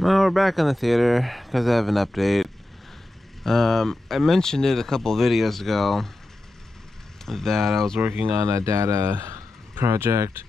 Well, we're back in the theater because I have an update. Um, I mentioned it a couple videos ago that I was working on a data project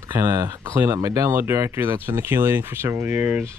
to kind of clean up my download directory that's been accumulating for several years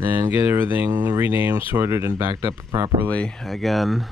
and get everything renamed, sorted, and backed up properly again.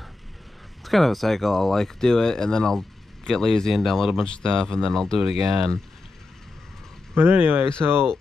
It's kind of a cycle. I'll like do it and then I'll get lazy and download a bunch of stuff and then I'll do it again. But anyway, so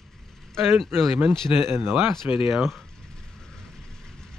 I didn't really mention it in the last video,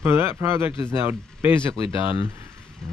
but that project is now basically done.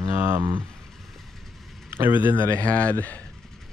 Um, everything that I had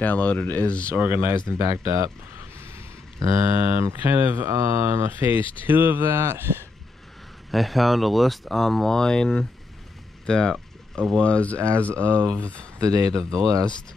downloaded is organized and backed up. Um, kind of on a phase two of that. I found a list online that was as of the date of the list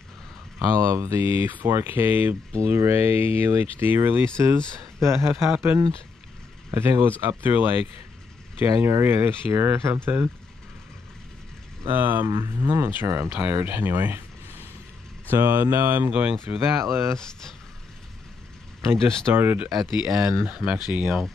all of the 4K Blu-ray UHD releases that have happened. I think it was up through like January of this year or something. Um, I'm not sure. I'm tired anyway. So now I'm going through that list. I just started at the N. I'm actually, you know,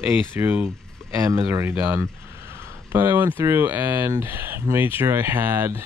A through M is already done. But I went through and made sure I had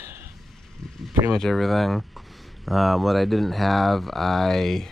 pretty much everything. Um, what I didn't have, I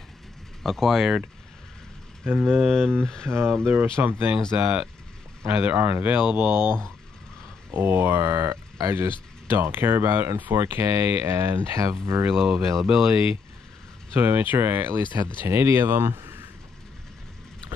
acquired. And then um, there were some things that either aren't available or I just don't care about in 4K and have very low availability. So I made sure I at least had the 1080 of them.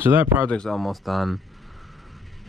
So that project's almost done.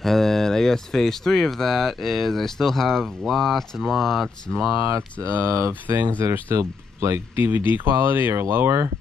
And I guess phase three of that is I still have lots and lots and lots of things that are still like DVD quality or lower.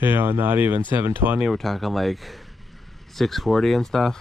You know, not even 720. We're talking like 640 and stuff.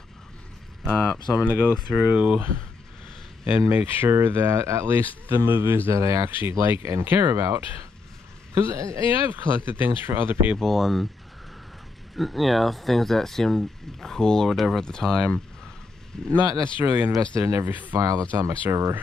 Uh, so I'm gonna go through and make sure that at least the movies that I actually like and care about, because uh, you know I've collected things for other people and you know things that seemed cool or whatever at the time not necessarily invested in every file that's on my server.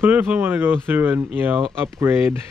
But if I want to go through and, you know, upgrade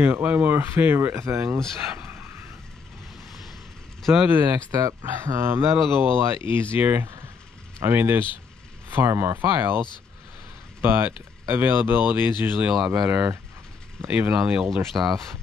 you know, my more favorite things. So that'll be the next step. Um, that'll go a lot easier. I mean, there's far more files, but availability is usually a lot better, even on the older stuff.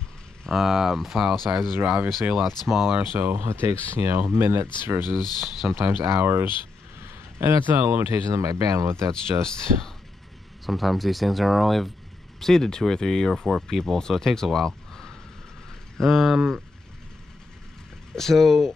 Um, file sizes are obviously a lot smaller, so it takes, you know, minutes versus sometimes hours. And that's not a limitation of my bandwidth, that's just sometimes these things are only seeded two or three or four people, so it takes a while. Um, so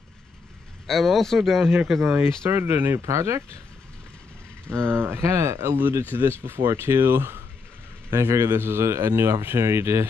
I'm also down here because I started a new project. Uh, I kind of alluded to this before too. I figured this was a, a new opportunity to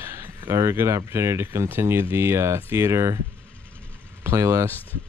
are a good opportunity to continue the uh, theater playlist.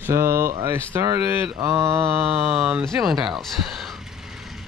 So I started on the ceiling tiles.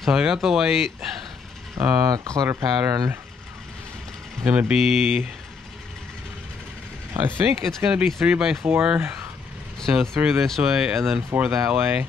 So I got the white uh, clutter pattern. gonna be, I think it's gonna be three by four. So three this way and then four that way.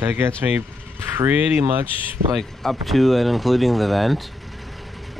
That gets me pretty much like up to and including the vent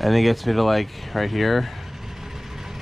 and it gets me to like right here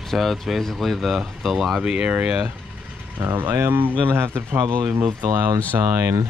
so it's basically the the lobby area um, I am gonna have to probably move the lounge sign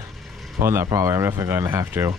well not probably I'm definitely gonna have to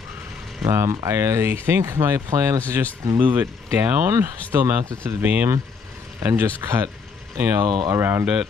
um, I think my plan is to just move it down still mount it to the beam and just cut you know around it.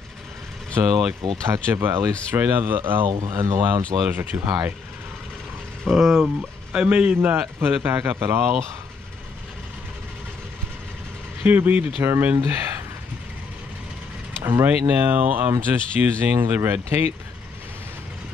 So like we'll touch it but at least right now the L and the lounge letters are too high. Um I may not put it back up at all. To be determined. Right now, I'm just using the red tape,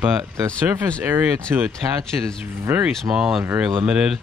but the surface area to attach it is very small and very limited.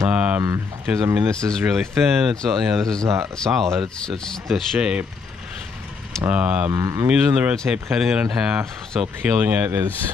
Um, because I mean, this is really thin. It's you know, this is not solid. It's it's this shape. Um, I'm using the red tape, cutting it in half, so peeling it is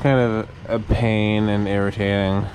kind of a pain and irritating.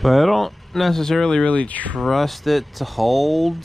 But I don't necessarily really trust it to hold.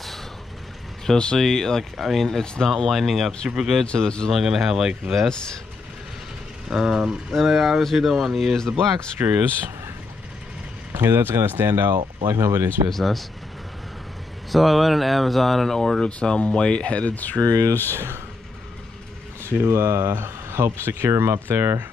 Especially, like, I mean, it's not lining up super good, so this is only going to have, like, this. Um, and I obviously don't want to use the black screws. Because that's going to stand out like nobody's business. So I went on Amazon and ordered some white-headed screws. to uh, help secure them up there.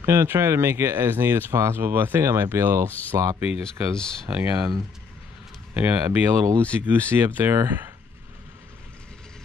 I'm gonna try to make it as neat as possible, but I think I might be a little sloppy just because, again, I'm gonna be a little loosey-goosey up there.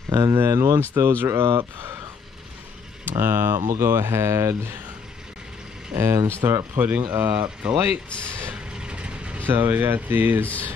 And then once those are up, uh, we'll go ahead and start putting up the lights. So we got these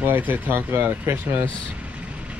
lights I talked about at Christmas.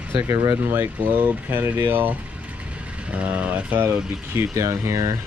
It's like a red and white globe kind of deal. Uh, I thought it would be cute down here.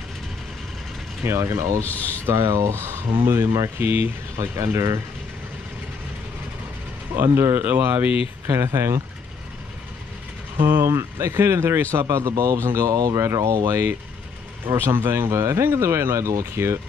You know, like an old style movie marquee, like under under lobby kind of thing. Um, I could in theory swap out the bulbs and go all red or all white or something, but I think the white white will look cute.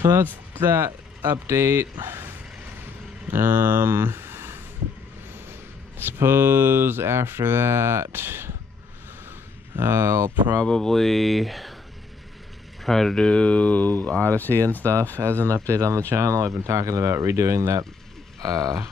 So that's that update. Um, suppose after that, I'll probably try to do Odyssey and stuff as an update on the channel. I've been talking about redoing that uh,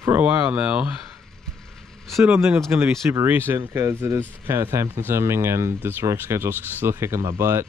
for a while now. Still don't think it's going to be super recent because it is kind of time consuming and this work schedule's still kicking my butt.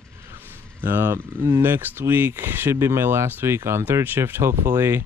Uh, next week should be my last week on third shift, hopefully.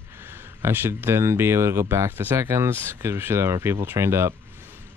I should then be able to go back to seconds because we should have our people trained up.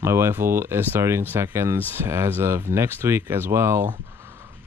My wife will, is starting seconds as of next week as well.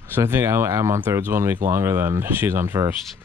So I think I'm, on thirds one week longer than she's on first.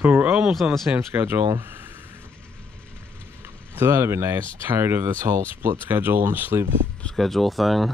So we're almost on the same schedule. So that'd be nice. Tired of this whole split schedule and sleep schedule thing.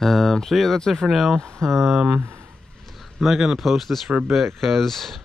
Um, so yeah, that's it for now. Um, I'm not gonna post this for a bit because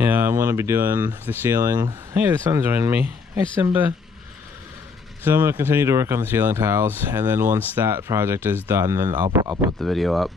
yeah, I'm gonna be doing the ceiling. Hey, the son's joining me. Hi, Simba. So I'm gonna continue to work on the ceiling tiles, and then once that project is done, then I'll I'll put the video up.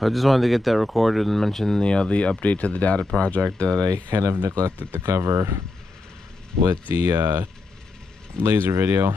I just wanted to get that recorded and mention you know the update to the data project that I kind of neglected to cover with the uh, laser video.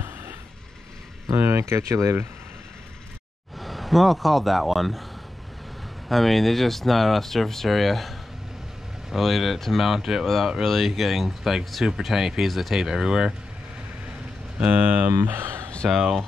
Anyway, catch you later. Well, I'll call that one. I mean, there's just not enough surface area really to, to mount it without really getting like super tiny pieces of tape everywhere. Um, so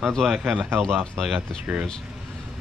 that's why I kind of held off till I got the screws,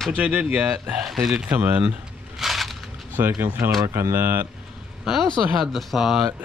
which I did get. They did come in, so I can kind of work on that. I also had the thought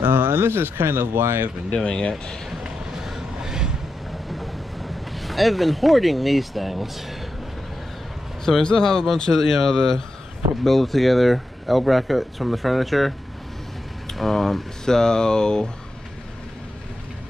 uh, and this is kind of why I've been doing it. I've been hoarding these things. So I still have a bunch of, you know, the build together L brackets from the furniture. Um, so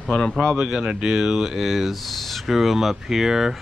what I'm probably gonna do is screw them up here.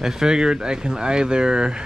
I figured I can either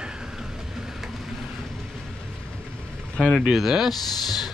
kind of do this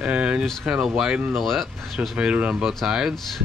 and just kind of widen the lip, just if I do it on both sides.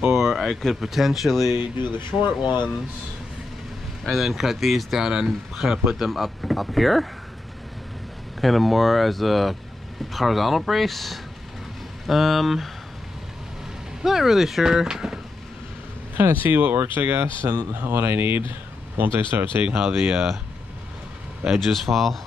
Or I could potentially do the short ones and then cut these down and kind of put them up up here. Kind of more as a horizontal brace. Um, not really sure. Kind of see what works, I guess, and what I need once I start seeing how the uh, edges fall.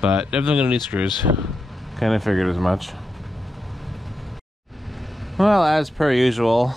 But definitely gonna need screws. Kind of figured as much. Well, as per usual,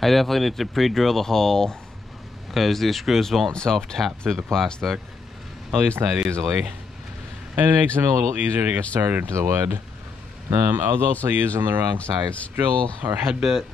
I definitely need to pre-drill the hole because these screws won't self-tap through the plastic. At least not easily. And it makes them a little easier to get started into the wood. Um, I was also using the wrong size drill or head bit.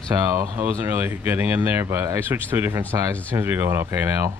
So I wasn't really getting in there, but I switched to a different size. It seems to be going okay now.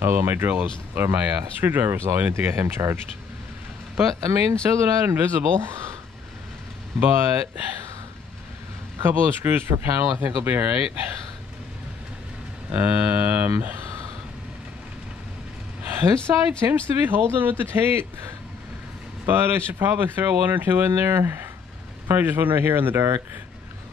Although my drill is, or my uh, screwdriver is low, I need to get him charged. But, I mean, so they're not invisible. But, a couple of screws per panel I think will be alright. Um, this side seems to be holding with the tape. But I should probably throw one or two in there. Probably just one right here in the dark.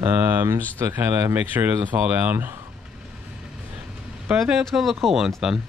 Um, just to kind of make sure it doesn't fall down. But I think it's going to look cool when it's done.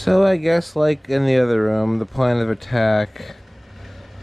So I guess like in the other room, the plan of attack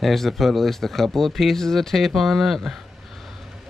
is to put at least a couple of pieces of tape on it.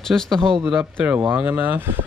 Just to hold it up there long enough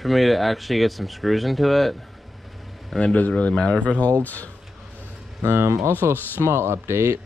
for me to actually get some screws into it. And then it doesn't really matter if it holds. Um, also, a small update.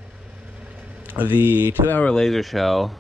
the two hour laser show,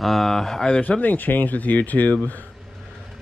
uh, either something changed with YouTube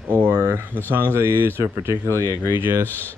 or the songs I used were particularly egregious,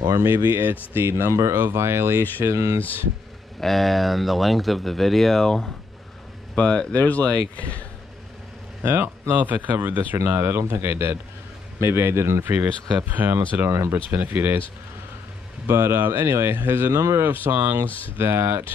or maybe it's the number of violations and the length of the video. But there's like, I don't know if I covered this or not. I don't think I did. Maybe I did in a previous clip. I honestly don't remember. It's been a few days. But um, anyway, there's a number of songs that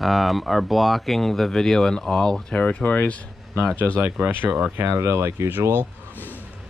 um, are blocking the video in all territories, not just like Russia or Canada like usual.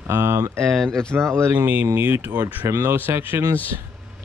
Um, and it's not letting me mute or trim those sections.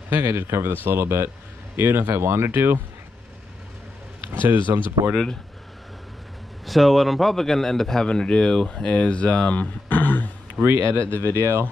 I think I did cover this a little bit, even if I wanted to. It says it's unsupported. So what I'm probably going to end up having to do is um, re-edit the video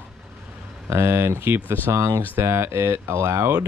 and keep the songs that it allowed.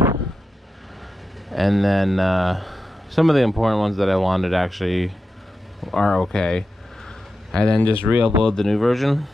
And then uh, some of the important ones that I wanted actually are okay. And then just re-upload the new version.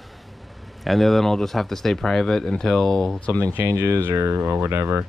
And the other one will just have to stay private until something changes or, or whatever.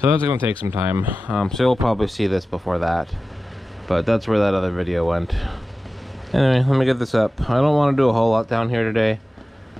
So that's going to take some time. Um, so you'll probably see this before that. But that's where that other video went. Anyway, let me get this up. I don't want to do a whole lot down here today.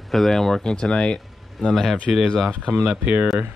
Because I am working tonight. Then I have two days off coming up here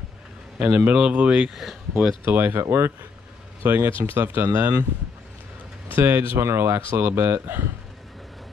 in the middle of the week with the wife at work so I can get some stuff done then. Today I just want to relax a little bit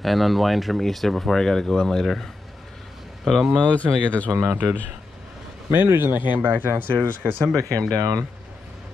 and unwind from Easter before I gotta go in later. But I'm at least gonna get this one mounted. Main reason I came back downstairs is because Simba came down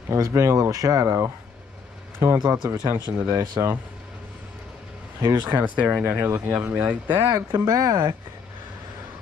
and was being a little shadow. He wants lots of attention today, so he was kind of staring down here looking up at me like, Dad, come back.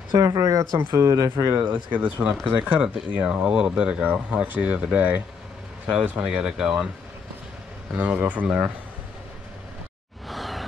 So after I got some food, I figured let's get this one up because I cut it, you know, a little bit ago, actually the other day. So I just want to get it going. And then we'll go from there.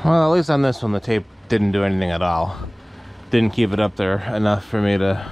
Well, at least on this one, the tape didn't do anything at all. Didn't keep it up there enough for me to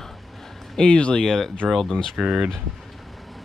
easily get it drilled and screwed.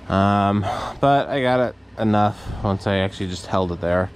Um, but I got it enough once I actually just held it there.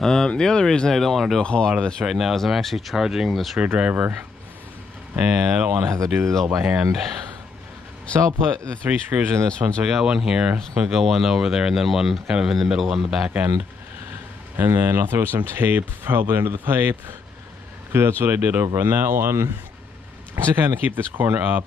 Um, the other reason I don't want to do a whole lot of this right now is I'm actually charging the screwdriver and I don't want to have to do this all by hand. So I'll put the three screws in this one. So I got one here. It's going to go one over there and then one kind of in the middle on the back end. And then I'll throw some tape probably under the pipe because that's what I did over on that one to kind of keep this corner up.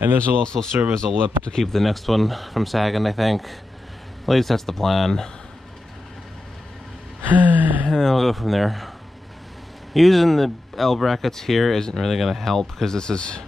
And this will also serve as a lip to keep the next one from sagging, I think. At least that's the plan. and then I'll go from there. Using the L brackets here isn't really going to help because this is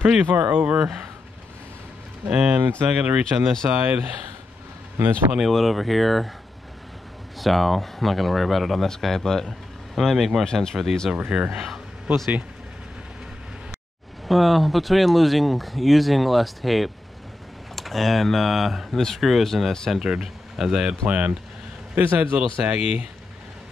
pretty far over and it's not going to reach on this side and there's plenty of wood over here so I'm not going to worry about it on this guy but it might make more sense for these over here we'll see well between losing using less tape and uh, this screw isn't as centered as I had planned this side's a little saggy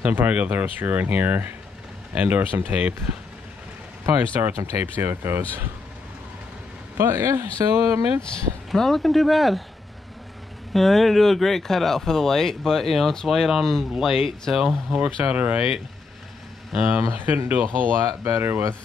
so I'm probably going to throw a screw in here and or some tape. Probably start with some tape, see how it goes. But yeah, so I mean it's not looking too bad. You know, I didn't do a great cutout for the light, but you know it's white on light, so it works out alright. Um, couldn't do a whole lot better with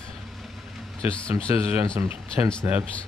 just some scissors and some tin snips.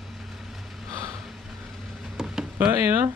But you know,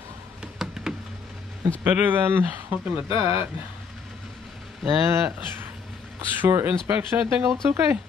it's better than looking at that. And that short inspection, I think it looks okay.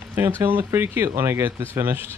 I think it's gonna look pretty cute when I get this finished.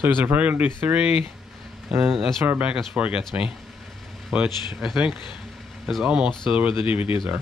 So we're probably gonna do three, and then as far back as four gets me, which I think is almost to where the DVDs are.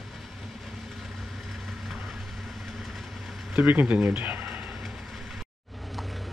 To be continued.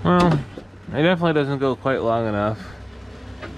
Well, it definitely doesn't go quite long enough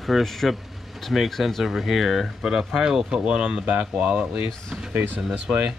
for a strip to make sense over here, but I probably will put one on the back wall at least, facing this way.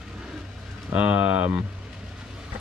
Um,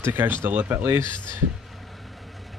to catch the lip at least.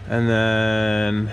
And then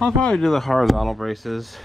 I'll probably do the horizontal braces.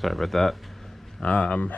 Sorry about that. Um,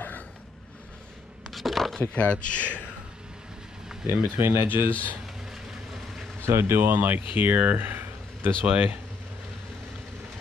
to catch the in-between edges. So I do one like here, this way.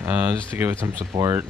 Uh, just to give it some support.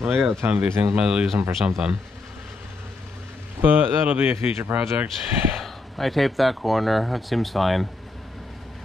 Well, I got a ton of these things, might as well use them for something. But that'll be a future project. I taped that corner, it seems fine.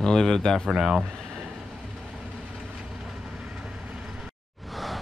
I'll leave it at that for now.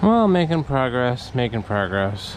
Well, making progress, making progress.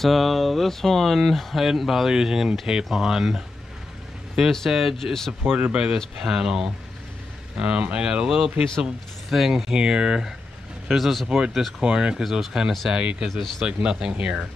So this one, I didn't bother using any tape on. This edge is supported by this panel. Um, I got a little piece of thing here. There's no support this corner because it was kind of saggy because there's like nothing here.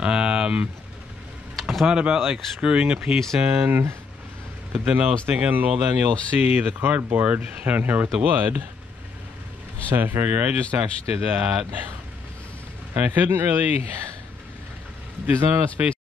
Um, I thought about like screwing a piece in, but then I was thinking, well then you'll see the cardboard down here with the wood. So I figure I just actually did that. And I couldn't really, there's not enough space.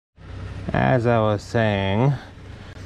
As I was saying,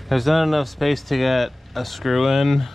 there's not enough space to get a screw in.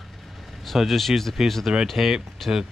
So I just used the piece of the red tape to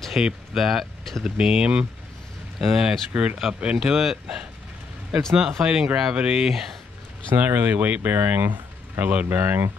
tape that to the beam. And then I screwed up into it. It's not fighting gravity. It's not really weight bearing or load bearing.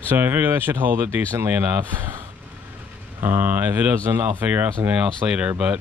So I figure that should hold it decently enough. Uh, if it doesn't, I'll figure out something else later, but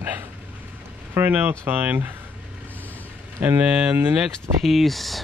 for right now it's fine. And then the next piece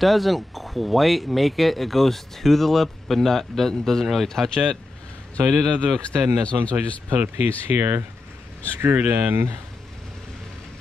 doesn't quite make it. It goes to the lip, but not doesn't, doesn't really touch it. So I did have to extend this one, so I just put a piece here, screwed in,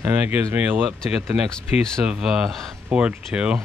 and that gives me a lip to get the next piece of uh, board to.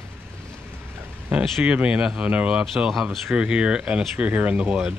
It should give me enough of an overlap, so I'll have a screw here and a screw here in the wood.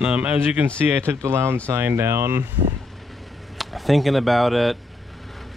Um, as you can see, I took the lounge sign down. Thinking about it,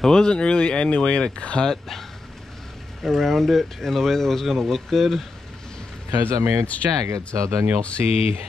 there wasn't really any way to cut around it in a way that was going to look good. Because, I mean, it's jagged, so then you'll see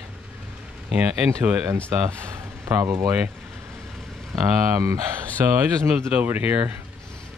you know, into it and stuff, probably. Um, so I just moved it over to here.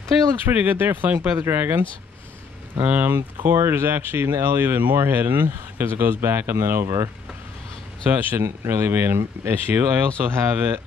I think it looks pretty good there, flanked by the dragons. Um, cord is actually the L even more hidden because it goes back and then over. So that shouldn't really be an issue. I also have it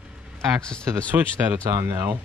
access to the switch that it's on now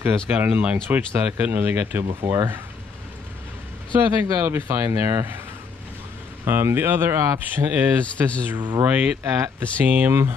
because it's got an inline switch that I couldn't really get to before. So I think that'll be fine there. Um, the other option is this is right at the seam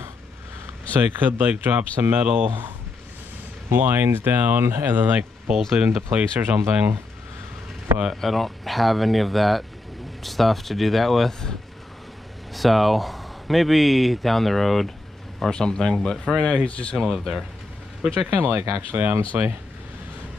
so I could like drop some metal lines down and then like bolt it into place or something but I don't have any of that stuff to do that with so maybe down the road or something but for right now he's just gonna live there which I kind of like actually honestly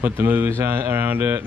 with the movies around it.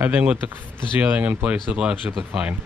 I think with the, the ceiling in place it'll actually look fine.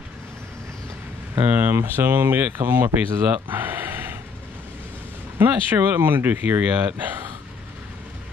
Um, so let me get a couple more pieces up. I'm not sure what I'm to do here yet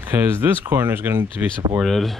because this corner is going to be supported.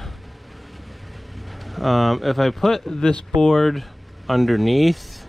Um, if I put this board underneath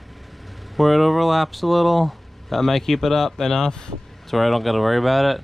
where it overlaps a little that might keep it up enough so I don't got to worry about it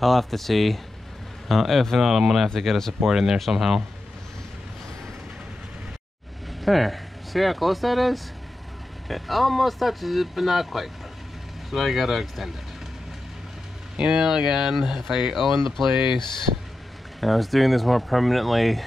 I'll have to see. Uh, if not I'm gonna have to get a support in there somehow. There see how close that is? It almost touches it but not quite. So I gotta extend it. You know again if I own the place and I was doing this more permanently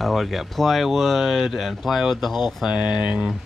I would get plywood and plywood the whole thing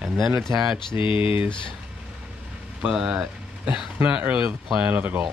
and then attach these but not really the plan or the goal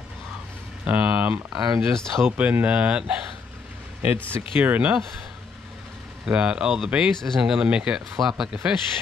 um, I'm just hoping that it's secure enough that all the bass isn't going to make it flap like a fish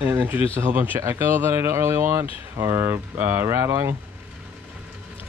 and introduce a whole bunch of echo that I don't really want or uh, rattling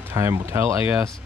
time will tell I guess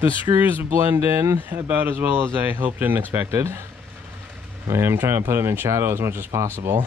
the screws blend in about as well as I hoped and expected. I mean, I'm trying to put them in shadow as much as possible.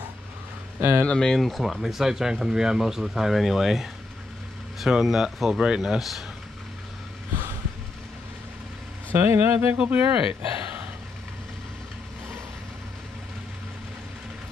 And I mean, come on, these lights aren't to be on most of the time anyway. Showing that full brightness. So, you know, I think we'll be alright.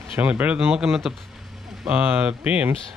Certainly better than looking at the uh, beams.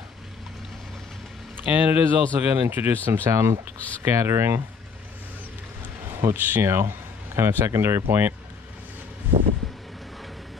And it is also going to introduce some sound scattering which, you know, kind of secondary point.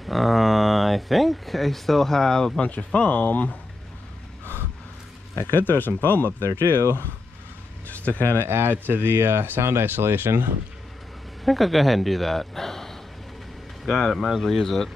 Uh, I think I still have a bunch of foam. I could throw some foam up there too, just to kind of add to the uh, sound isolation. I think I'll go ahead and do that. Got it, might as well use it.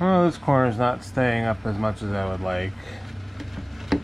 Well, this corner's not staying up as much as I would like.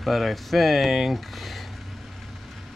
But I think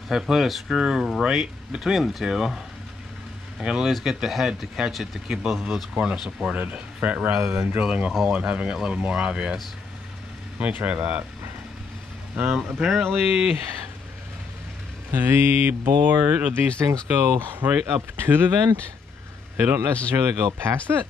if I put a screw right between the two, I can at least get the head to catch it to keep both of those corners supported, rather than drilling a hole and having it a little more obvious. Let me try that. Um, apparently, the board or these things go right up to the vent. They don't necessarily go past it,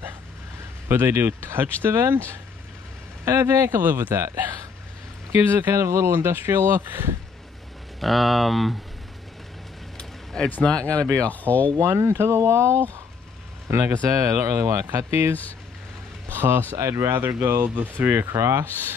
but they do touch the vent. And I think I can live with that. Gives it kind of a little industrial look. Um, it's not going to be a whole one to the wall. And like I said, I don't really want to cut these. Plus, I'd rather go the three across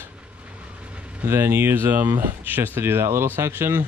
than use them just to do that little section.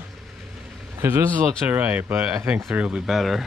Because this looks alright, but I think three will be better.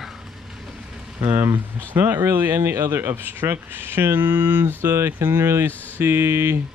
Um, there's not really any other obstructions that I can really see.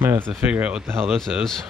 Might have to figure out what the hell this is.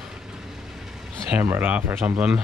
Just hammer it off or something.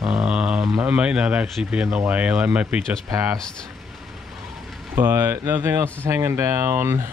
Um, it might not actually be in the way. It might be just past. But nothing else is hanging down.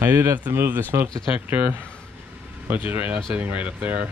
I did have to move the smoke detector, which is right now sitting right up there.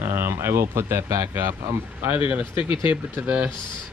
Um, I will put that back up. I'm either going to sticky tape it to this.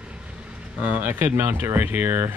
Uh, I could mount it right here.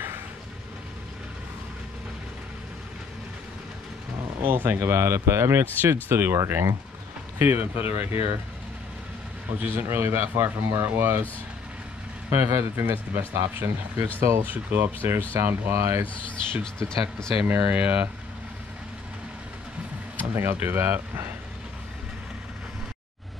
We'll think about it, but I mean, it should still be working. Could even put it right here, which isn't really that far from where it was. Of fact, I think that's the best option. It still should go upstairs sound-wise. Should detect the same area. I think I'll do that.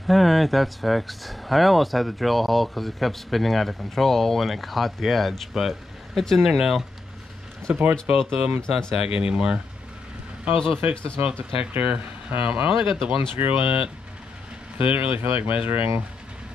Alright, that's fixed. I almost had to drill a hole because it kept spinning out of control when it caught the edge, but it's in there now. Supports both of them, it's not saggy anymore. I also fixed the smoke detector. Um, I only got the one screw in it I didn't really feel like measuring,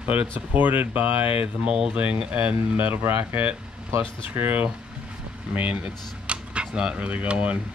but it's supported by the molding and metal bracket plus the screw. I mean, it's it's not really going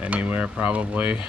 anywhere probably.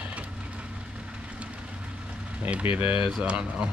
Maybe it is, I don't know.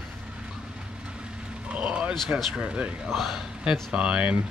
Oh, I just gotta screw it, there you go. It's fine.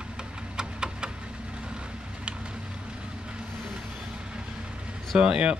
So, yep.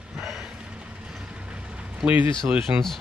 Lazy solutions.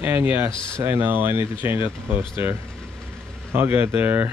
And yes, I know, I need to change out the poster. I'll get there.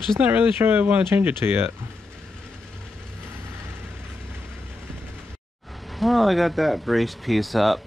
Just not really sure what I want to change it to yet. Well, I got that brace piece up.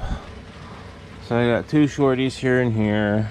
So I got two shorties here and here.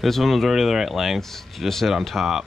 This one was already the right length to just sit on top.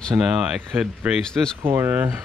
So now I could brace this corner,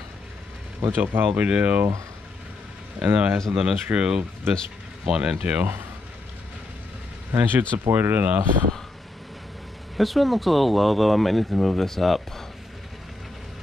which I'll probably do. And then I have something to screw this one into. And I should support it enough. This one looks a little low though, I might need to move this up.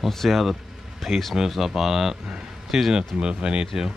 We'll see how the pace moves up on it. It's easy enough to move if I need to.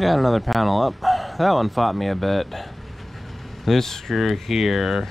Got another panel up. That one fought me a bit. This screw here,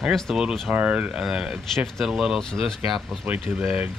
I guess the wood was hard and then it shifted a little so this gap was way too big.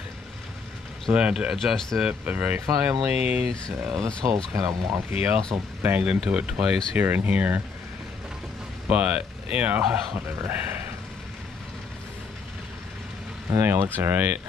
So then I had to adjust it, but very finely. So this hole's kind of wonky. I also banged into it twice here and here. But, you know, whatever. I think it looks alright.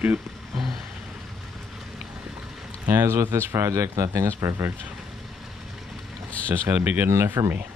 Doop. As with this project, nothing is perfect. It's just got to be good enough for me.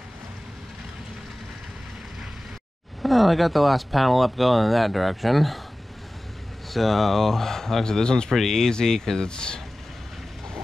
Well, I got the last panel up going in that direction. So, like I said, this one's pretty easy because it's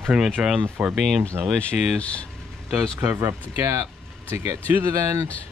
pretty much right on the four beams, no issues. Does cover up the gap to get to the vent,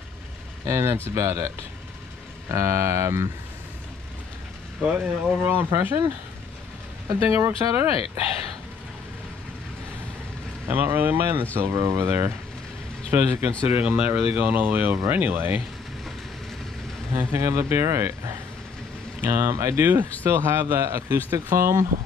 and that's about it. Um, but in overall impression, I think it works out alright. I don't really mind the silver over there. Especially considering I'm not really going all the way over anyway. I think it'll be alright. Um, I do still have that acoustic foam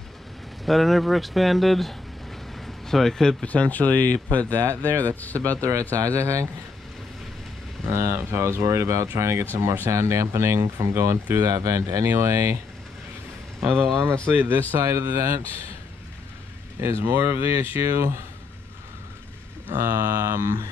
that I never expanded. So I could potentially put that there. That's about the right size, I think. Uh, if I was worried about trying to get some more sound dampening from going through that vent anyway. Although honestly, this side of the vent is more of the issue. Um,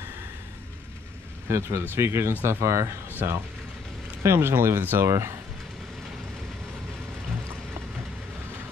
that's where the speakers and stuff are. So I think I'm just gonna leave it silver.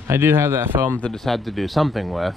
I do have that foam that to decide to do something with,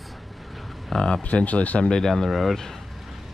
uh, potentially someday down the road.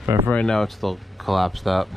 But for right now, it's still collapsed up.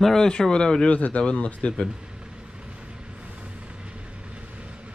Not really sure what I would do with it that wouldn't look stupid.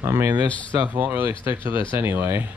I mean, this stuff won't really stick to this anyway.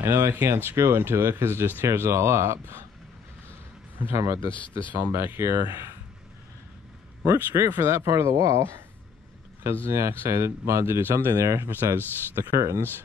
I know I can't screw into it because it just tears it all up. I'm talking about this this foam back here. Works great for that part of the wall. Because, yeah, I wanted to do something there besides the curtains.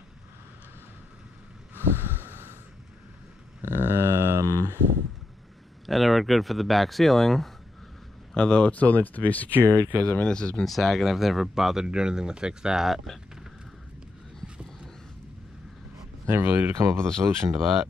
Um, and it worked good for the back ceiling. Although it still needs to be secured because, I mean, this has been sagging. I've never bothered to do anything to fix that. Never really did come up with a solution to that.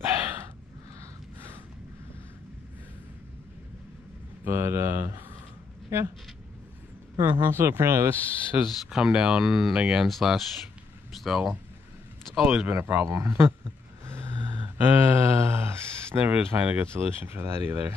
But, uh, yeah. also, apparently this has come down again, slash, still. It's always been a problem. uh, never did find a good solution for that either.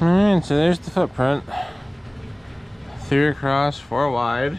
Alright, so there's the footprint. Three across, four wide.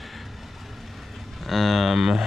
Um,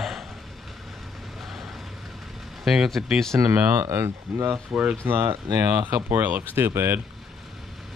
think it's a decent amount, enough where it's not, you know, a couple where it looks stupid.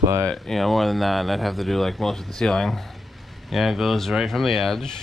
But, you know, more than that, I'd have to do like most of the ceiling. Yeah, it goes right from the edge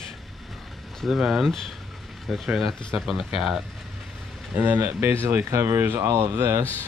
to the vent. I try not to step on the cat. And then it basically covers all of this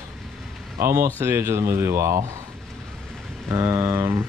almost to the edge of the movie wall. Um,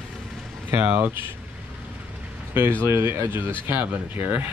couch. Basically to the edge of this cabinet here.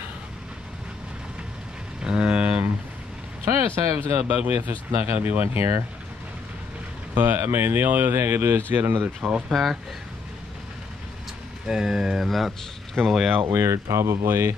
Um, trying to decide if it's gonna bug me if it's not gonna be one here. But I mean, the only other thing I could do is get another 12 pack. And that's gonna lay out weird, probably.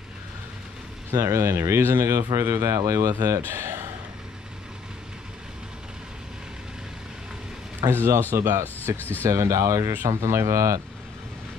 There's not really any reason to go further that way with it. This is also about $67 or something like that.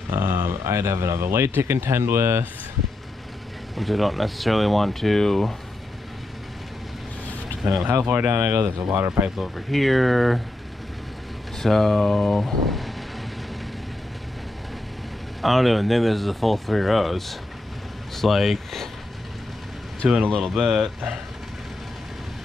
Um, I'd have another light to contend with, which I don't necessarily want to. Depending on how far down I go, there's a water pipe over here. So I don't even think this is a full three rows. It's like two and a little bit.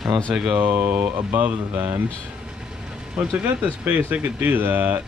Unless I go above the vent. Once I got the space, I could do that.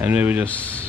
And maybe just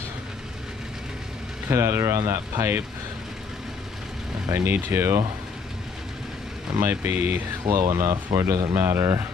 cut out around that pipe if I need to. It might be low enough where it doesn't matter.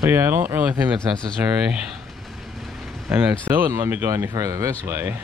But yeah, I don't really think that's necessary. And it still wouldn't let me go any further this way.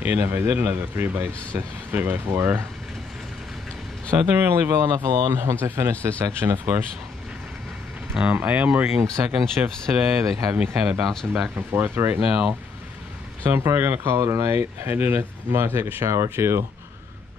Even if I did another 3 by 3 by 4 So I think we're going to leave well enough alone once I finish this section, of course. Um, I am working second shifts today. They have me kind of bouncing back and forth right now. So I'm probably to call it a night. I do want to take a shower too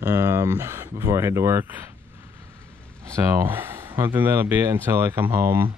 um, before I head to work. So I think that'll be it until I come home.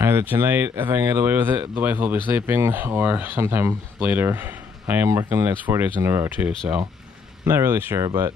Either tonight, if I can get away with it, the wife will be sleeping, or sometime later. I am working the next four days in a row too, so I'm not really sure, but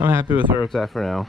I'm happy with where it's at for now.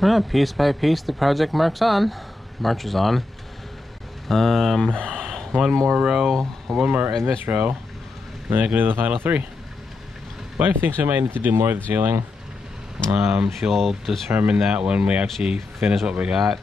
Well, piece by piece, the project marks on, marches on. Um, one more row, one more in this row, then I can do the final three. Wife thinks I might need to do more of the ceiling. Um, she'll determine that when we actually finish what we got.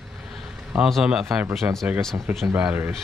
Also, I'm at 5%, so I guess I'm switching batteries.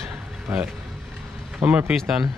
But, one more piece done.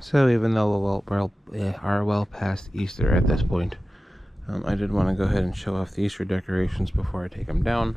So even though we're well, are well past Easter at this point, um, I did want to go ahead and show off the Easter decorations before I take them down.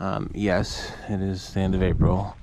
Um, yes, it is the end of April,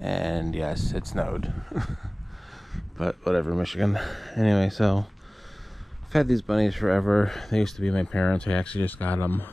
and yes, it snowed. but whatever, Michigan. Anyway, so I've had these bunnies forever. They used to be my parents. I actually just got them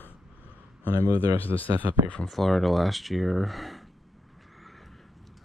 when I moved the rest of the stuff up here from Florida last year.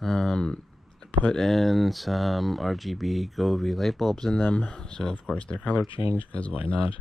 Um, put in some RGB Govee light bulbs in them, so of course their color changed because why not?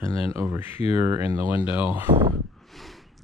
And then over here in the window,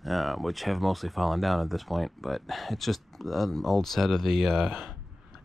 uh, which have mostly fallen down at this point, but it's just an old set of the uh,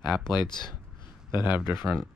app lights that have different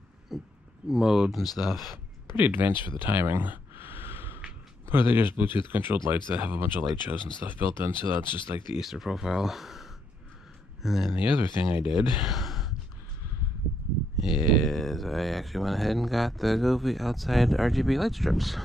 modes and stuff. Pretty advanced for the timing. But they're just Bluetooth controlled lights that have a bunch of light shows and stuff built in, so that's just like the Easter profile. And then the other thing I did is I actually went ahead and got the Govee outside RGB light strips.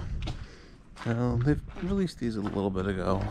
Well, they've released these a little bit ago.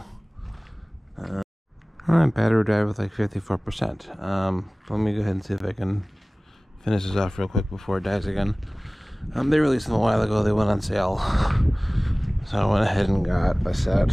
Uh, Uh, battery died with like 54%. Um, let me go ahead and see if I can finish this off real quick before it dies again. Um, they released them a while ago. They went on sale. So I went ahead and got a set.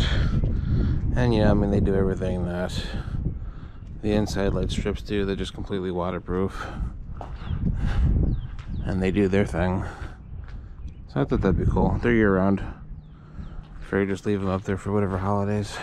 And yeah, I mean, they do everything that the inside light strips do. They're just completely waterproof. And they do their thing. So I thought that'd be cool. They're year round. Fair just leave them up there for whatever holidays.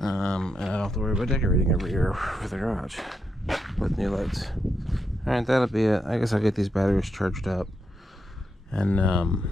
Um, I don't have to worry about decorating every year for the garage with new lights. Alright, that'll be it. I guess I'll get these batteries charged up. And, um,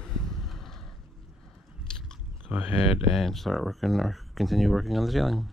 go ahead and start working or continue working on the ceiling.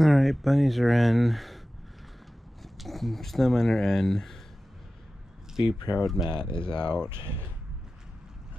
Alright, bunnies are in. Snowmen are in. Be Proud Matt is out.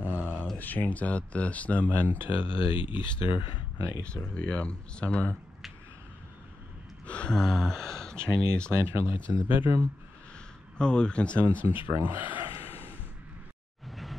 Uh, let's change out the snowmen to the Easter, not Easter, the um, summer uh, Chinese lantern lights in the bedroom. Hopefully we can summon some spring.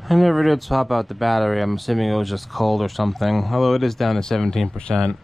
I never did swap out the battery. I'm assuming it was just cold or something. Although it is down to 17%.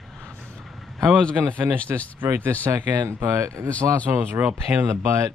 I was going to finish this right this second, but this last one was a real pain in the butt.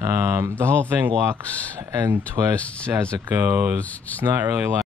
Um, the whole thing walks and twists as it goes. It's not really like...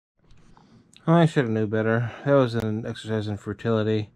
I should have knew better. That was an exercise in fertility.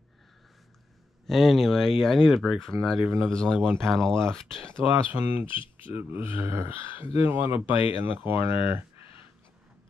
Anyway, yeah, I need a break from that, even though there's only one panel left. The last one just uh, didn't want to bite in the corner.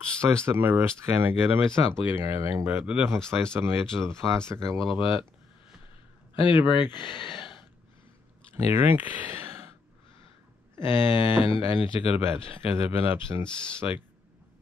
Sliced up my wrist kind of good. I mean, it's not bleeding or anything, but it definitely sliced on the edges of the plastic a little bit. I need a break. I need a drink. And I need to go to bed because I've been up since like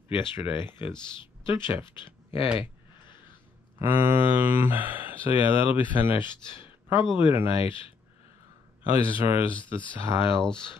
yesterday It's third shift. Yay. Um, so yeah, that'll be finished probably tonight. At least as far as the tiles.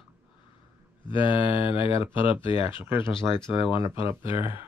Then I gotta put up the actual Christmas lights that I want to put up there.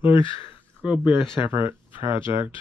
Which will be a separate project.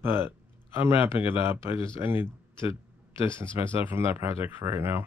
But I'm wrapping it up. I just I need to distance myself from that project for right now.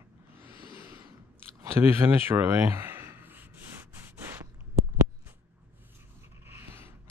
To be finished shortly.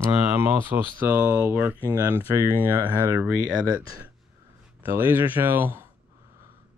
Uh, I'm also still working on figuring out how to re-edit the laser show.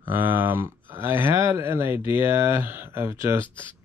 Um, I had an idea of just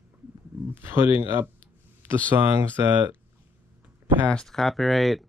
putting up the songs that passed copyright.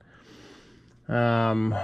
Um,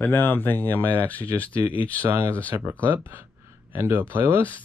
but now I'm thinking I might actually just do each song as a separate clip and do a playlist.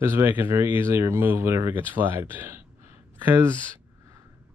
This way I can very easily remove whatever gets flagged. Because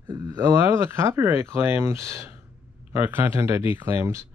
a lot of the copyright claims or content ID claims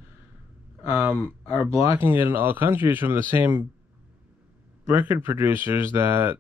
um, are blocking it in all countries from the same record producers that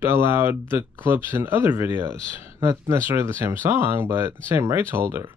allowed the clips in other videos. Not necessarily the same song, but same rights holder.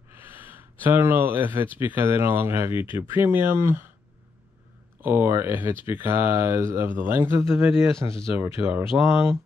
So I don't know if it's because I no longer have YouTube Premium or if it's because of the length of the video since it's over two hours long.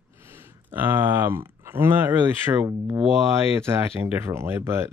Um, I'm not really sure why it's acting differently, but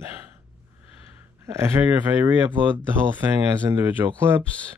I figure if I re-upload the whole thing as individual clips,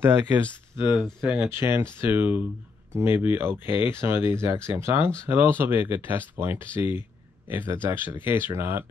that gives the thing a chance to maybe okay some of the exact same songs. It'll also be a good test point to see if that's actually the case or not.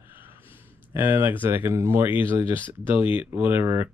And like I said, I can more easily just delete whatever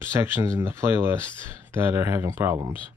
sections in the playlist that are having problems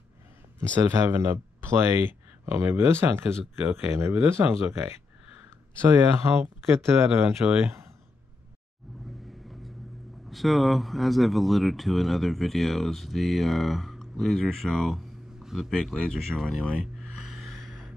instead of having to play Oh, maybe this song is okay. Maybe this song's okay. So yeah, I'll get to that eventually. So, as I've alluded to in other videos, the uh, laser show, the big laser show anyway,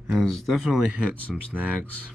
has definitely hit some snags.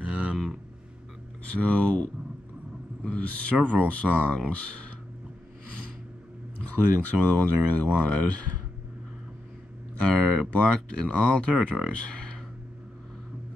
Um, so, several songs, including some of the ones I really wanted, are blocked in all territories,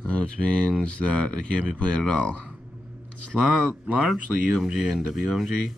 which means that it can't be played at all. It's largely UMG and WMG,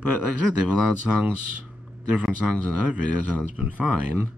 but like I said, they've allowed songs, different songs in other videos, and it's been fine.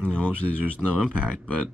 You know, most of these there's no impact, but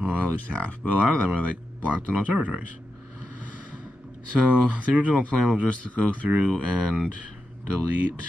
well, at least half. But a lot of them are like blocked in all territories. So the original plan was just to go through and delete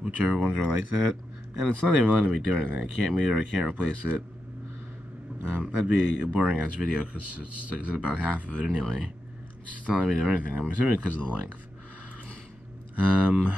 whichever ones are like that. And it's not even letting me do anything. I can't mute it, I can't replace it. Um, that'd be a boring ass video because it's like about half of it anyway. It's just not letting me do anything. I'm assuming because of the length. Um,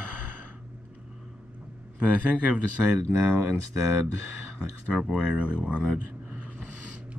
but I think I've decided now instead, like Starboy I really wanted,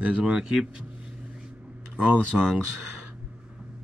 is I want to keep all the songs.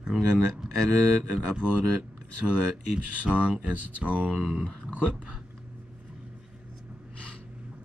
I'm to edit it and upload it so that each song is its own clip.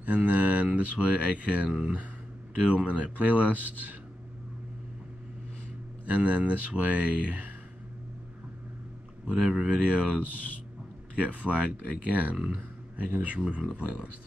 And then this way I can do them in a playlist. And then this way, whatever videos get flagged again, I can just remove from the playlist.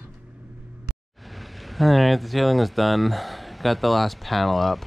Alright, the ceiling is done. Got the last panel up.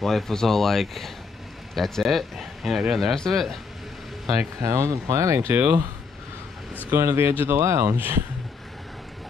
Wife was all like, that's it? You're not doing the rest of it? Like, I wasn't planning to. Let's go into the edge of the lounge.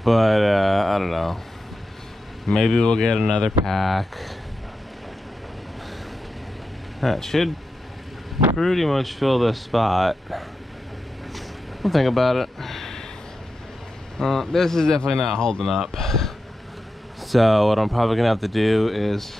But, uh, I don't know. Maybe we'll get another pack. That should pretty much fill this spot. We'll think about it. Uh, this is definitely not holding up. So what I'm probably gonna have to do is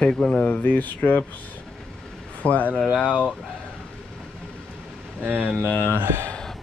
take one of these strips, flatten it out, and uh,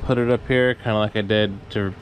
put it up here, kind of like I did to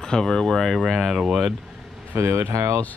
cover where I ran out of wood for the other tiles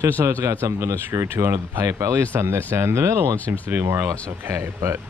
just so it's got something to screw to under the pipe at least on this end. The middle one seems to be more or less okay but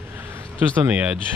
just on the edge.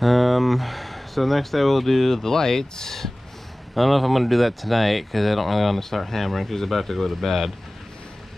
Um so next I will do the lights. I don't know if I'm going to do that tonight because I don't really want to start hammering because he's about to go to bed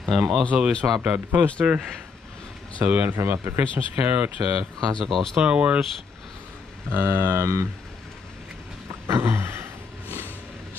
um, also we swapped out the poster so we went from up a Christmas Carol to classical Star Wars um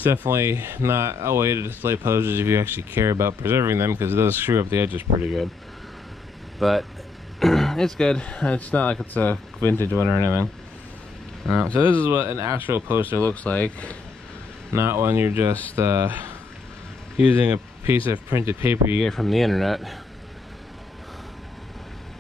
definitely not a way to display poses if you actually care about preserving them because it does screw up the edges pretty good. But it's good. It's not like it's a vintage one or anything. Uh, so this is what an actual poster looks like. Not when you're just uh, using a piece of printed paper you get from the internet.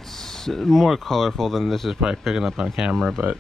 It's more colorful than this is probably picking up on camera, but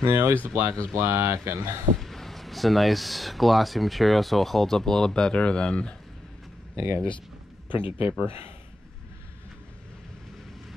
you know, at least the black is black and it's a nice glossy material so it holds up a little better than, again, just printed paper.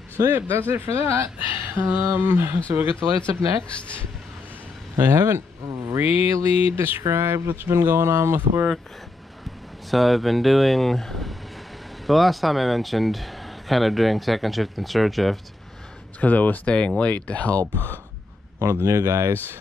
So yep, that's it for that. Um, so we'll get the lights up next. I haven't really described what's been going on with work. So I've been doing, the last time I mentioned kind of doing second shift and third shift. It's because I was staying late to help one of the new guys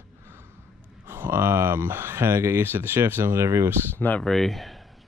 um, kind of get used to the shifts and whatever. He was not very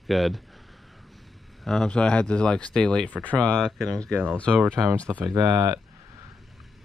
good. Um, so I had to like stay late for truck and I was getting all this overtime and stuff like that.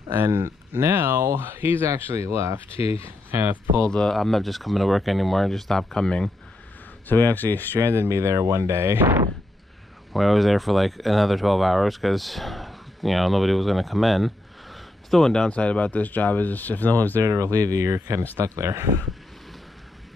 And now he's actually left. He kind of pulled i I'm not just coming to work anymore and just stopped coming. So he actually stranded me there one day where I was there for like another 12 hours because, you know, nobody was going to come in. Still one downside about this job is if no one's there to relieve you, you're kind of stuck there.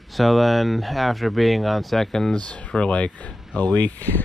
So then, after being on seconds for like a week,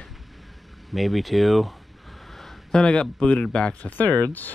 maybe two, then I got booted back to thirds.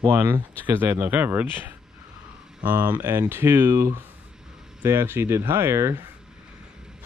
One, because they had no coverage. Um, and two, they actually did hire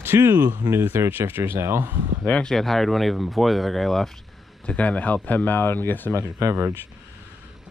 two new third shifters now. They actually had hired one even before the other guy left to kind of help him out and get some extra coverage.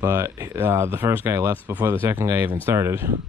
But uh, the first guy left before the second guy even started.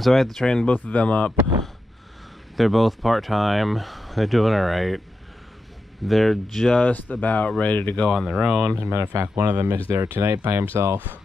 So I had to train both of them up. They're both part-time. They're doing all right. They're just about ready to go on their own. As a matter of fact, one of them is there tonight by himself.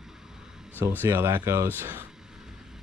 So we'll see how that goes.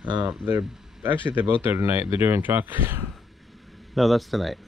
Uh, they're actually they're both there tonight. They're doing truck. No, that's tonight.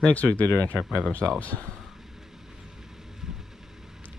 Next week they're doing truck by themselves.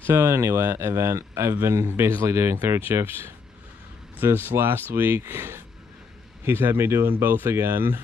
So anyway, event I've been basically doing third shift this last week he's had me doing both again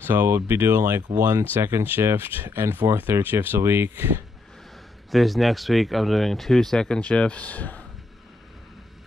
so I would be doing like one second shift and four third shifts a week this next week I'm doing two second shifts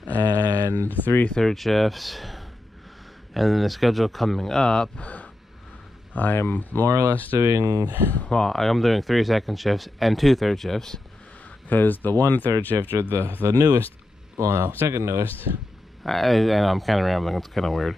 and three third shifts and then the schedule coming up I am more or less doing well I'm doing three second shifts and two third shifts because the one third shifter the the newest well no second newest I, I know I'm kind of rambling. It's kind of weird.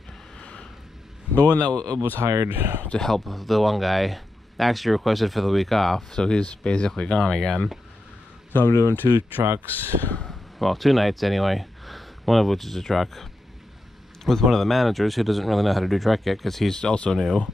The one that was hired to help the one guy actually requested for the week off, so he's basically gone again. So I'm doing two trucks, well, two nights anyway, one of which is a truck, with one of the managers who doesn't really know how to do truck yet because he's also new.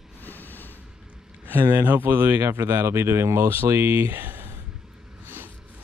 And then hopefully the week after that, I'll be doing mostly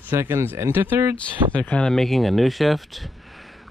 seconds into thirds. They're kind of making a new shift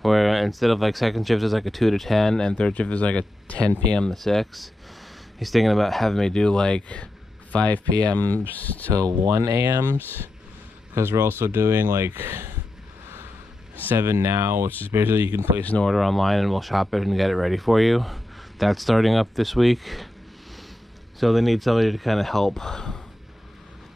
where instead of like second shift is like a 2 to 10 and third shift is like a 10 p.m. to 6. He's thinking about having me do like 5 p.m.s to 1 a.m.s because we're also doing like 7 now, which is basically you can place an order online and we'll shop it and get it ready for you. That's starting up this week. So they need somebody to kind of help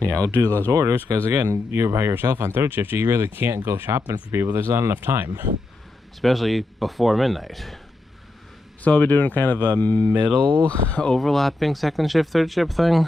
you know, do those orders because again, you're by yourself on third shift. You really can't go shopping for people. There's not enough time especially before midnight. So I'll be doing kind of a middle overlapping second shift, third shift thing,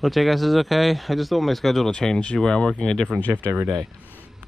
which I guess is okay. I just don't want my schedule to change where I'm working a different shift every day.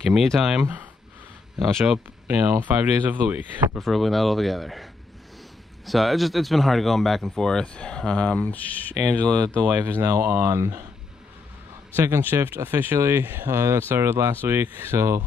Give me time, and I'll show up, you know, five days of the week, preferably not all together. So it just it's been hard going back and forth. Um, Angela, the wife, is now on second shift officially. Uh, that started last week, so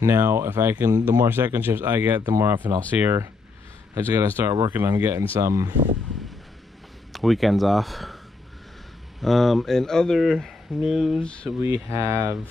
now, if I can, the more second shifts I get, the more often I'll see her. I just gotta start working on getting some weekends off. Um, in other news, we have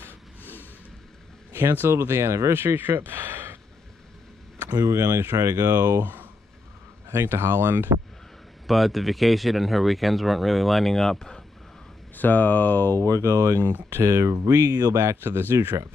canceled the anniversary trip. We were gonna try to go, I think, to Holland, but the vacation and her weekends weren't really lining up. So we're going to re go back to the zoo trip.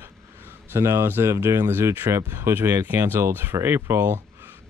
So now instead of doing the zoo trip, which we had canceled for April,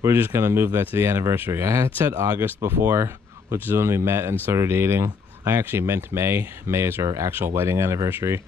we're just gonna move that to the anniversary. I had said August before, which is when we met and started dating. I actually meant May. May is our actual wedding anniversary.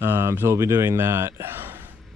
Um, so we'll be doing that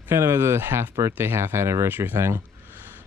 kind of as a half birthday, half anniversary thing.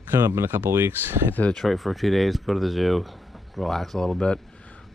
Coming up in a couple weeks. Head to Detroit for two days, go to the zoo, relax a little bit.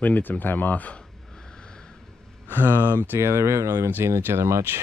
We need some time off. Um, together, we haven't really been seeing each other much.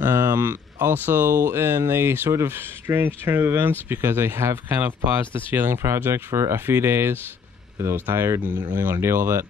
Um, also, in a sort of strange turn of events, because I have kind of paused the ceiling project for a few days because I was tired and didn't really want to deal with it.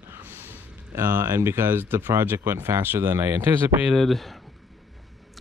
Uh, and because the project went faster than I anticipated,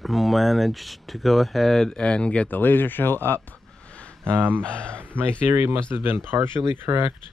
managed to go ahead and get the laser show up. Um, my theory must have been partially correct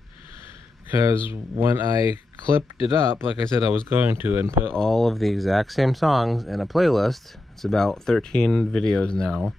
because when I clipped it up, like I said I was going to, and put all of the exact same songs in a playlist, it's about 13 videos now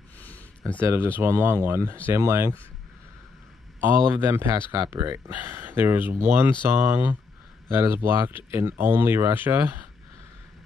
instead of just one long one, same length. All of them pass copyright. There is one song that is blocked in only Russia.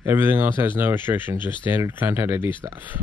Everything else has no restrictions, just standard content ID stuff.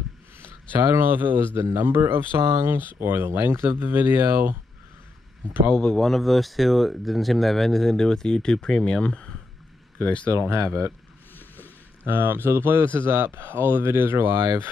So I don't know if it was the number of songs or the length of the video. Probably one of those two. It didn't seem to have anything to do with the YouTube Premium because I still don't have it. Um, so the playlist is up. All the videos are live.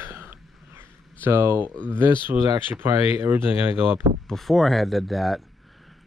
So this was actually probably originally going to go up before I had did that.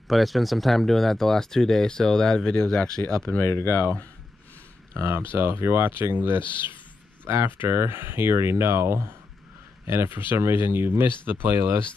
But I spent some time doing that the last two days. So that video is actually up and ready to go. Um, so if you're watching this after, you already know. And if for some reason you missed the playlist,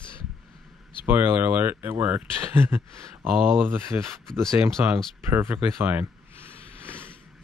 spoiler alert, it worked. All of the fifth, the same songs perfectly fine.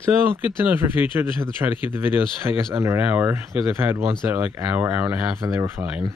So, good to know for future. Just have to try to keep the videos, I guess, under an hour. Because I've had ones that are like hour, hour and a half, and they were fine.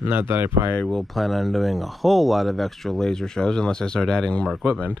Not that I probably will plan on doing a whole lot of extra laser shows unless I start adding more equipment.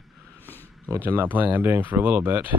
Which I'm not planning on doing for a little bit.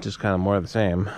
Just kind of more of the same.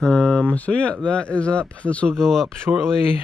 Um, so yeah, that is up. This will go up shortly.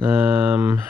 Um...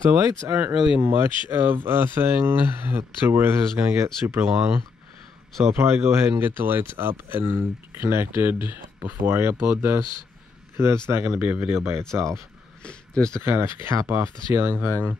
The lights aren't really much of a thing to where this is going to get super long. So I'll probably go ahead and get the lights up and connected before I upload this. Because that's not going to be a video by itself. Just to kind of cap off the ceiling thing.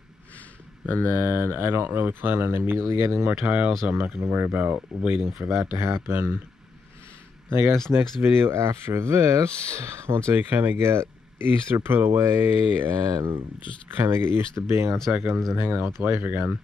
And then I don't really plan on immediately getting more tiles, so I'm not going to worry about waiting for that to happen. I guess next video after this, once I kind of get Easter put away and just kind of get used to being on seconds and hanging out with the wife again.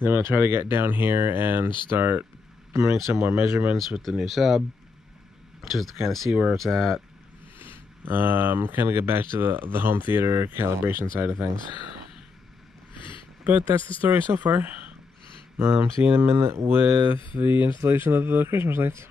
I'm going to try to get down here and start running some more measurements with the new sub. Just to kind of see where it's at. Um, kind of get back to the, the home theater calibration side of things. But that's the story so far. Um, see you in a minute with the installation of the Christmas lights.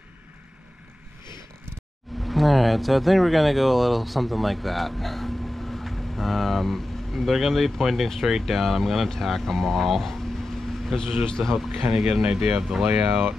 Alright, so I think we're gonna go a little something like that. Um, they're gonna be pointing straight down. I'm gonna tack them all. This is just to help kind of get an idea of the layout.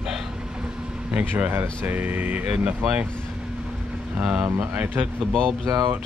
Make sure I had to say enough length. Um, I took the bulbs out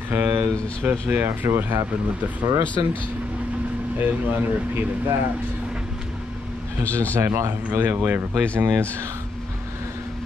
because especially after what happened with the fluorescent, I didn't want to repeat of that. Since I don't really have a way of replacing these.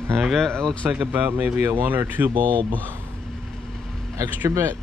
And I got, it looks like about maybe a one or two bulb extra bit,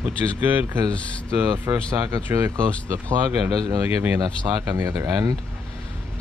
which is good because the first socket's really close to the plug and it doesn't really give me enough slack on the other end.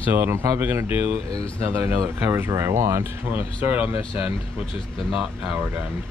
So what I'm probably going to do is, now that I know that it covers where I want, I'm to start on this end, which is the not powered end.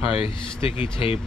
Probably sticky tape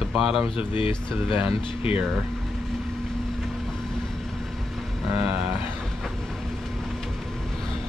the bottoms of these to the vent here. Uh,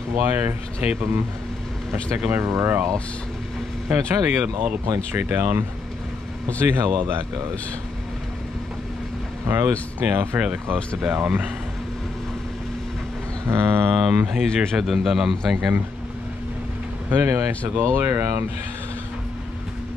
wire tape them or stick them everywhere else. I'm gonna try to get them all to point straight down. We'll see how well that goes. Or at least, you know, fairly close to down. Um, easier said than done, I'm thinking. But anyway, so go all the way around.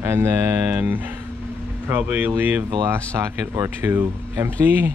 And then probably leave the last socket or two empty.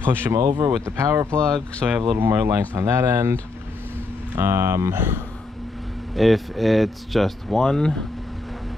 Push them over with the power plug so I have a little more length on that end. Um, if it's just one,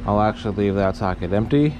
I'll actually leave that socket empty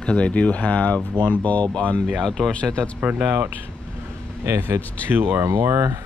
because I do have one bulb on the outdoor set that's burned out. If it's two or more,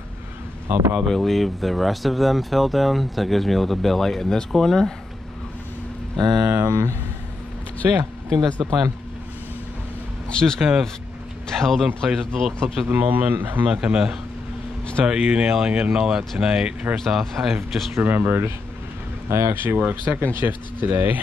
I'll probably leave the rest of them filled in. That gives me a little bit of light in this corner. Um, so yeah, I think that's the plan. It's just kind of held in place with the little clips at the moment. I'm not gonna start you nailing it and all that tonight. First off, I've just remembered I actually work second shift today.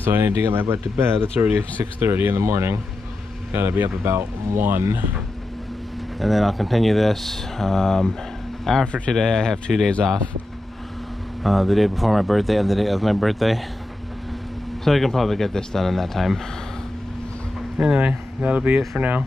So I need to get my butt to bed. It's already 6.30 in the morning. Gotta be up about 1. And then I'll continue this. Um, after today, I have two days off. Uh, the day before my birthday and the day of my birthday. So I can probably get this done in that time. Anyway, that'll be it for now.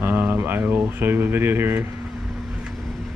Um, I will show you a video here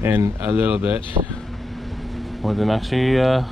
in a little bit with them actually uh,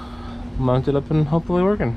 mounted up and hopefully working.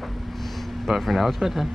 But for now, it's bedtime.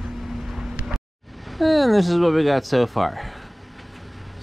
And this is what we got so far.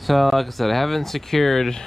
So, like I said, I haven't secured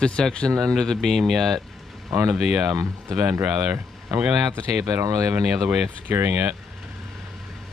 the section under the beam yet, under the, um, the vent rather. I'm gonna have to tape it, I don't really have any other way of securing it.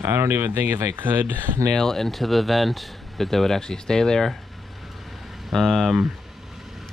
I don't even think if I could nail into the vent that they would actually stay there. Um,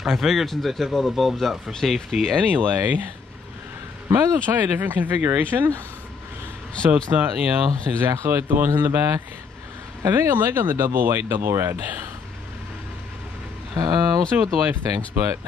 I figured since I took all the bulbs out for safety anyway, might as well try a different configuration. So it's not, you know, exactly like the ones in the back. I think I'm liking the double white, double red. Uh, we'll see what the wife thinks, but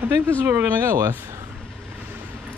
I think this is what we're gonna go with.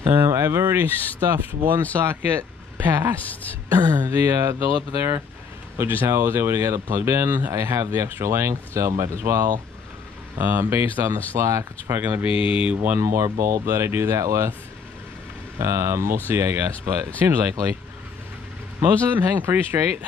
Um, I've already stuffed one socket past the uh, the lip there, which is how I was able to get it plugged in. I have the extra length, so might as well. Um, based on the slack, it's probably going to be one more bulb that I do that with. Um, we'll see, I guess, but it seems likely. Most of them hang pretty straight.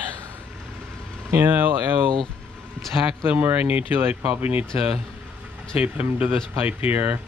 You know, I'll, I'll tack them where I need to, like probably need to tape him to this pipe here.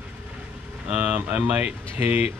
Um, I might tape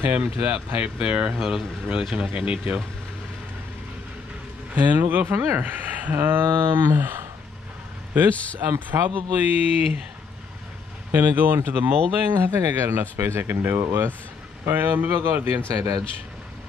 him to that pipe there. That doesn't really seem like I need to. And we'll go from there. Um, this, I'm probably gonna go into the molding. I think I got enough space I can do it with. Alright, well, maybe I'll go to the inside edge.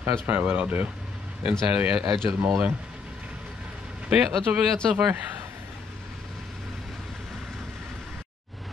That's probably what I'll do. Inside of the edge of the molding. But yeah, that's what we got so far.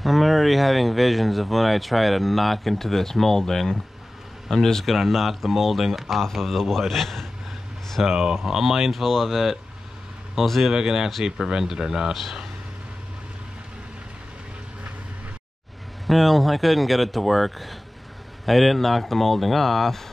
I'm already having visions of when I try to knock into this molding. I'm just gonna knock the molding off of the wood. so, I'm mindful of it. We'll see if I can actually prevent it or not. Well, I couldn't get it to work. I didn't knock the molding off,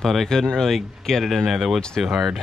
but I couldn't really get it in there. The wood's too hard.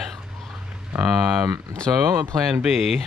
Um, so I went with plan B,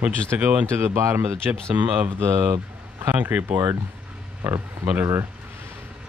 which is to go into the bottom of the gypsum of the concrete board or whatever.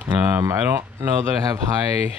Um, I don't know that I have high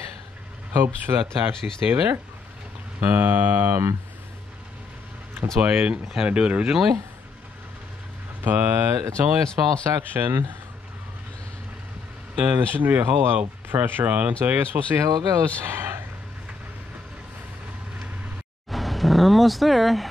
hopes for that to actually stay there. Um, that's why I didn't kind of do it originally. But it's only a small section. And there shouldn't be a whole lot of pressure on it, so I guess we'll see how it goes. Almost there.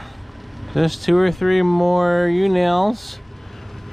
Just two or three more U-nails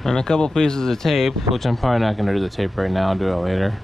and a couple pieces of tape, which I'm probably not going to do the tape right now, I'll do it later.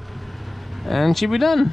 And she'll be done.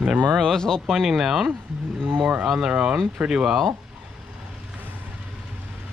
They're more or less all pointing down, more on their own, pretty well.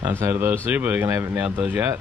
Outside of those three, but again, I haven't nailed those yet.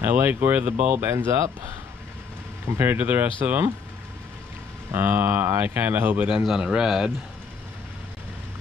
I like where the bulb ends up compared to the rest of them. Uh, I kind of hope it ends on a red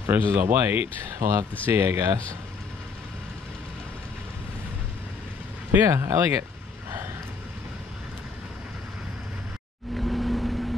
versus a white. We'll have to see, I guess. But yeah, I like it.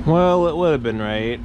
Well, it would have been right,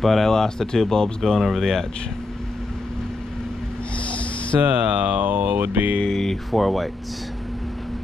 but I lost the two bulbs going over the edge. So, it would be four whites.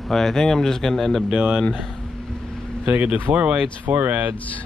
I think I'm just going to end up doing, so I could do four whites, four reds,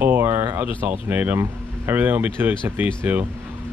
or I'll just alternate them. Everything will be two except these two.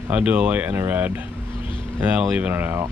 I'll do a light and a red, and that'll even it out.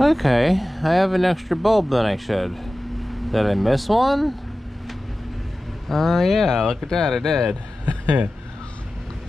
Okay, I have an extra bulb than I should. Did I miss one? Uh, yeah, look at that, I did.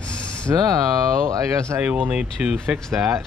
so, I guess I will need to fix that.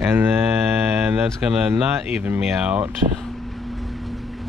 And then that's gonna not even me out.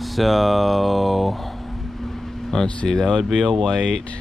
So, let's see, that would be a white.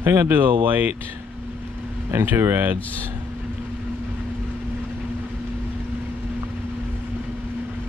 I think I'll do a white and two reds.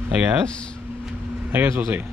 I guess? I guess we'll see.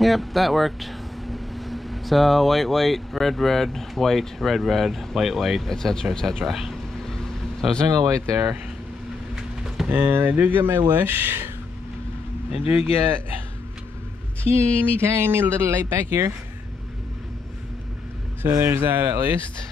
Yep, that worked. So, white, white, red, red, white, red, red, white, white, etc., etc. So, a single white there. And I do get my wish. I do get teeny tiny little light back here. So there's that at least.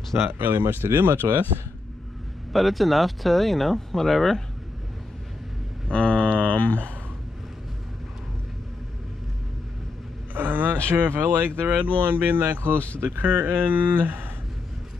It's not really much to do much with. But it's enough to, you know, whatever. Um I'm not sure if I like the red one being that close to the curtain.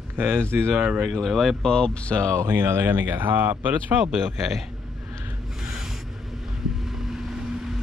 Because these are regular light bulbs, so, you know, they're to get hot. But it's probably okay.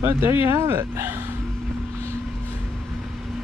But there you have it.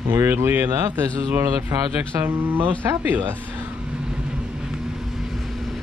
Weirdly enough, this is one of the projects I'm most happy with.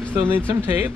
Still need some tape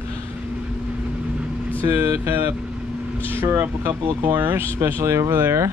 to kind of shore up a couple of corners, especially over there.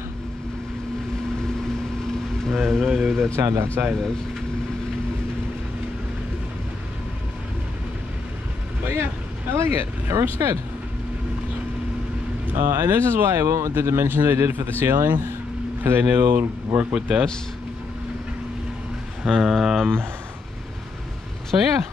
I have no idea what that sound outside is. But yeah, I like it. It works good. Uh, and this is why I went with the dimensions I did for the ceiling because I knew it would work with this. Um, so yeah.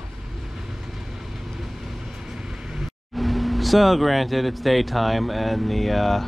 So granted, it's daytime and the uh,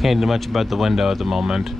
can't do much about the window at the moment.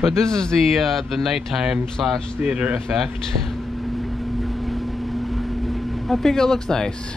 But this is the uh, the nighttime slash theater effect. I think it looks nice.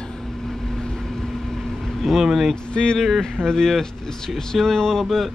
Illuminates theater or the uh, ceiling a little bit.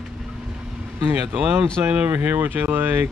You got the lounge sign over here, which I like.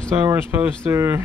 Star Wars poster.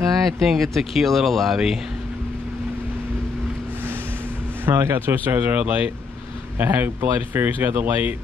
I think it's a cute little lobby. I like how Twister has a red light. I have the Light Fury's got the light.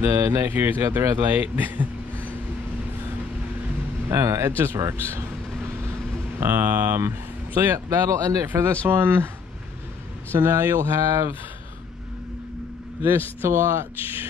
The Night Fury's got the red light. Know, it just works. Um, so yeah, that'll end it for this one. So now you'll have this to watch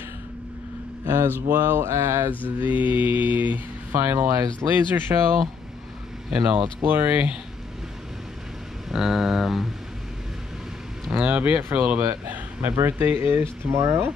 as well as the finalized laser show in all its glory. Um, that'll be it for a little bit. My birthday is tomorrow,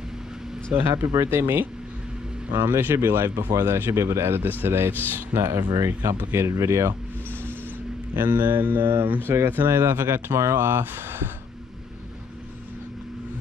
so happy birthday me. Um, they should be live before that. I should be able to edit this today. It's not a very complicated video. And then, um, so I got tonight off, I got tomorrow off.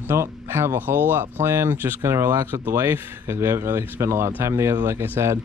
don't have a whole lot planned. Just gonna relax with the wife because we haven't really spent a lot of time together, like I said.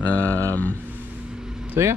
Um, so yeah,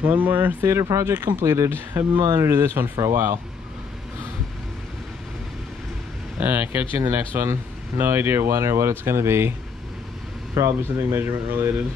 one more theater project completed. I've been wanting to do this one for a while. Alright, catch you in the next one. No idea when or what it's gonna be. Probably something measurement related.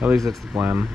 At least that's the plan.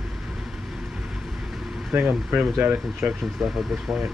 I think I'm pretty much out of construction stuff at this point.